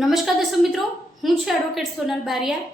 નમસ્કાર દર્શક મિત્રો, હું છું એડવોકેટ સોનલ બારિયા.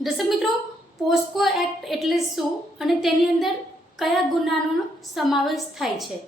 દર્શક મિત્રો પોસ્કો એક્ટ એટલે શું અને તેની અંદર કયા ગુનાનો સમાવેશ થાય છે?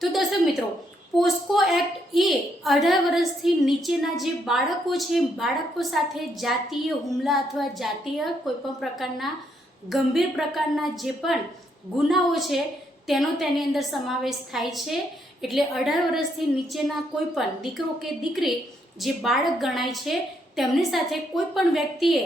તો દર્શક મિત્રો પોસ્કો એક્ટ એ અઢાર વર્ષથી નીચેના જે બાળકો છે, બાળકો સાથે જાતીય હુમલા અથવા જાતીય કોઈપણ પ્રકારના, ગંભીર પ્રકારના જે પણ ગુનાઓ છે, તેનો તેની અંદર સમાવેશ થાય છે. એટલે અઢાર વર્ષથી નીચેના કોઈ પણ દીકરો કે દીકરી જે બાળક ગણાય છે, તેમની સાથે કોઈ પણ વ્યક્તિએ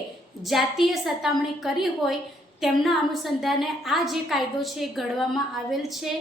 જાતીય સતામણી કરી હોય, તેમના અનુસંધાને આ જે કાયદો છે ઘડવામાં આવેલ છે.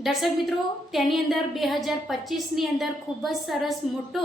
દર્શક મિત્રો, તેની અંદર બે હજાર પચીસની અંદર ખૂબ જ સરસ મોટો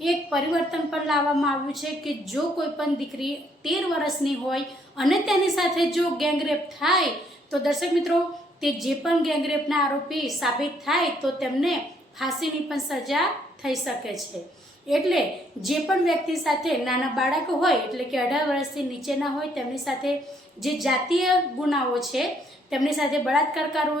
એક પરિવર્તન પણ લાવવામાં આવ્યું છે કે જો કોઈ પણ દીકરી તેર વર્ષની હોય અને તેની સાથે જો ગેંગરેપ થાય, તો દર્શક મિત્રો, તે જે પણ ગેંગરેપના આરોપી સાબિત થાય, તો તેમને ફાંસીની પણ સજા થઈ શકે છે. એટલે જે પણ વ્યક્તિ સાથે નાના બાળકો હોય, એટલે કે અઢાર વર્ષથી નીચેના હોય, તેમની સાથે જે જાતીય ગુનાઓ છે, તેમની સાથે બળાત્કાર કરવો,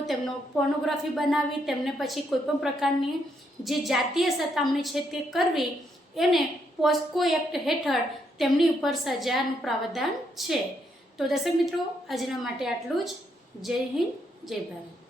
તેમનો પોર્નોગ્રાફી બનાવવી, તેમને પછી કોઈપણ પ્રકારની જે જાતીય સતામણી છે તે કરવી, એને પોસ્કો એક્ટ હેઠળ તેમની ઉપર સજાનું પ્રાવધાન છે. તો દર્શક મિત્રો, આજના માટે આટલું જ. જય હિન્દ, જય ભારત.